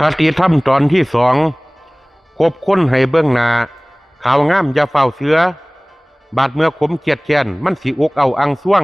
คติธรรมตอนที่สองคบค้นให้เบื้องนาข่าวงามอย่าเฝ้าเสือบาดเมื่อขมเกียดแค้นมันสิอกเอาอังส่วง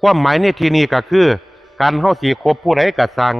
ความหมายในที่นี้ก็คือ การเฮาสิคบผู้ใดก็สั่ง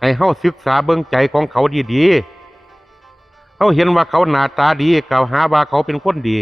ให้เฮาศึกษาเบิ่งใจของเขาดีๆเฮาเห็นว่าเขาหน้าตาดีก็หาว่าเขาเป็นคนดี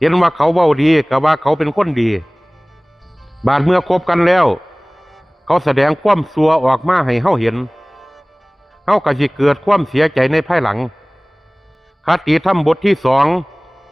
เห็นว่าเขาเว้าดีก็ว่าเขาเป็นคนดี บาดเมื่อคบกันแล้ว เขาแสดงความสัวออกมาให้เฮาเห็น เฮาก็สิเกิดความเสียใจในภายหลังคติธรรมบทที่สอง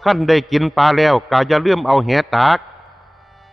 ขั้นได้กินปลาแล้วก็อย่าลืมเอาแหตาก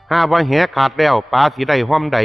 ห้าว่าแหขาดแล้วปลาสิได้ห้อมใด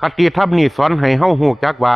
คติธรรมนี่สอนให้เฮาหูจักว่า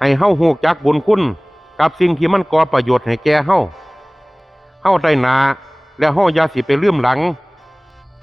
ให้เฮาหูจักบุญคุณกับสิ่งที่มันก่อประโยชน์ให้แก่เฮาเฮาได้หนาแล้วเฮาอย่าสิไปเลื่อมหลัง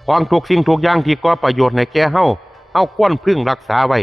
ของทุกสิ่งทุกอย่างที่ก่อประโยชน์ให้แก่เฮาเฮาควรพึ่งรักษาไว้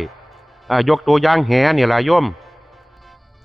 ยกตัวอย่างแหนี่ล่ะโยม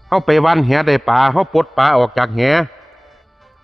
เฮาไปวันแหได้ปลาเฮาปลดปลาออกจากแห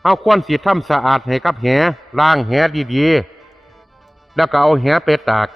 เฮาควรสิทำสะอาดให้กับแหล้างแหดีๆ แล้วก็เอาแหไปตาก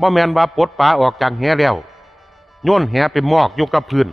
บ่แม่นว่าปลดปลาออกจากแหแล้วโยนแหไปมอกอยู่กับพื้น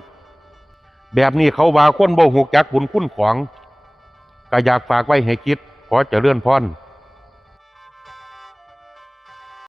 แบบนี้เขาว่าคนบ่ฮู้จักบุญคุณของก็อยากฝากไว้ให้คิดขอเจริญพร